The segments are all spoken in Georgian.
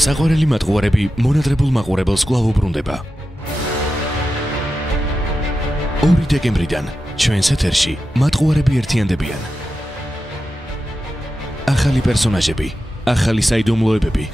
საყვარელი მატყუარები მონადრებულ მაყურებელს კვლავ უბრუნდება. 2 დეკემბრიდან ჩვენს ეთერში მატყუარები ერთიანდებიან. ახალი პერსონაჟები, ახალი საიდუმლოებები,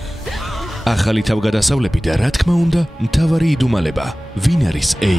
ახალი თავგადასავლები და რა თქმა უნდა, მთავარი იდუმალება. ვინ არის A?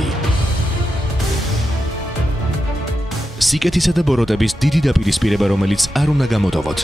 სიკეთისა და ბოროტების დიდი დაპირისპირება, რომელიც არ უნდა გამოდოვოთ.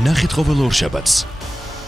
ნახეთ ყოველ ორ შაბათს,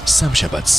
სამ შაბათს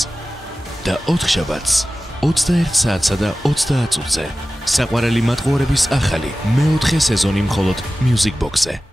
და ოთხ შაბათს 21 საათსა და 30 წუთზე. საყვარელი მატყუარების ახალი მეოთხე სეზონი მხოლოდ Music Box-ზე.